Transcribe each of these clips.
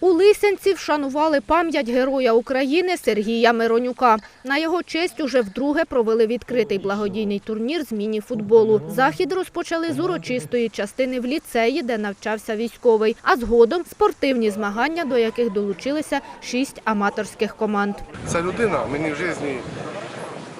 У Лисянці вшанували пам'ять Героя України Сергія Миронюка. На його честь уже вдруге провели відкритий благодійний турнір з міні-футболу. Захід розпочали з урочистої частини в ліцеї, де навчався військовий, а згодом спортивні змагання, до яких долучилися шість аматорських команд. Ця людина мені в житті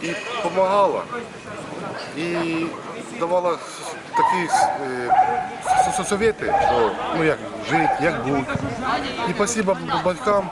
і допомагала, і давала такі е, с- с- що ну як жити, як бути. І спасибо батькам,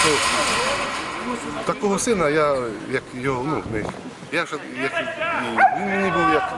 що такого сина я як його, ну, не, я ж як він мені був як,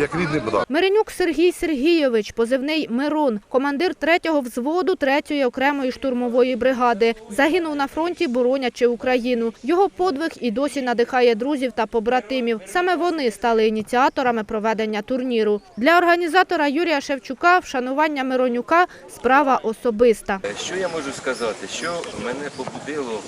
як рідний брат. Миренюк Сергій Сергійович, позивний Мирон, командир 3-го взводу 3-ї окремої штурмової бригади. Загинув на фронті, боронячи Україну. Його подвиг і досі надихає друзів та побратимів. Саме вони стали ініціаторами проведення турніру. Для організатора Юрія Шевчука вшанування Миронюка – справа особиста. Що я можу сказати? Що мене побудило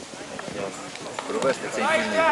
провести цей турнір?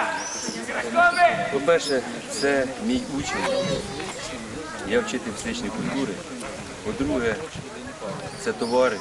По-перше, це мій учень. Я вчитель фізичної культури. По-друге, це товариш.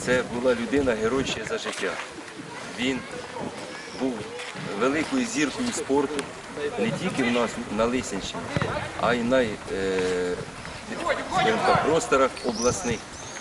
Це була людина герой ще за життя. Він був великою зіркою спорту не тільки в нас на Лисянщині, а й на е, просторах обласних.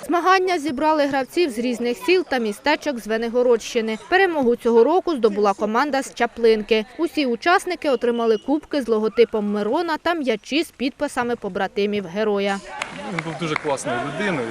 Змагання зібрали гравців з різних сіл та містечок з Венегородщини. Перемогу цього року здобула команда з Чаплинки. Усі учасники отримали кубки з логотипом Мирона та м'ячі з підписами побратимів героя. Він був дуже класною людиною,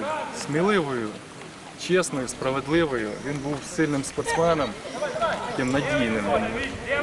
сміливою, чесною, справедливою. Він був сильним спортсменом, таким надійним.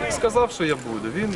Сказав, що я буду. Він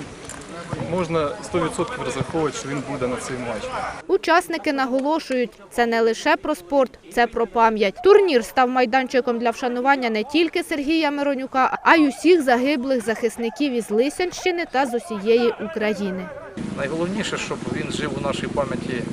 можна 100% розраховувати, що він буде на цей матч. Учасники наголошують, це не лише про спорт, це про пам'ять. Турнір став майданчиком для вшанування не тільки Сергія Миронюка, а й усіх загиблих захисників із Лисянщини та з усієї України. Найголовніше, щоб він жив у нашій пам'яті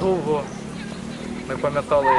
довго. Ми пам'ятали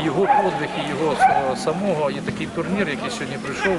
і його подвиг, і його е, самого. І такий турнір, який сьогодні прийшов,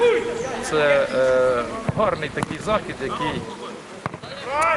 це е, гарний такий захід, який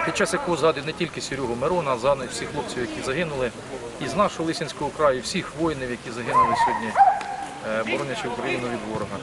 під час якого згадує не тільки Серегу Мирона, а згадує всіх хлопців, які загинули із нашого Лисінського краю, всіх воїнів, які загинули сьогодні, е, боронячи Україну від ворога.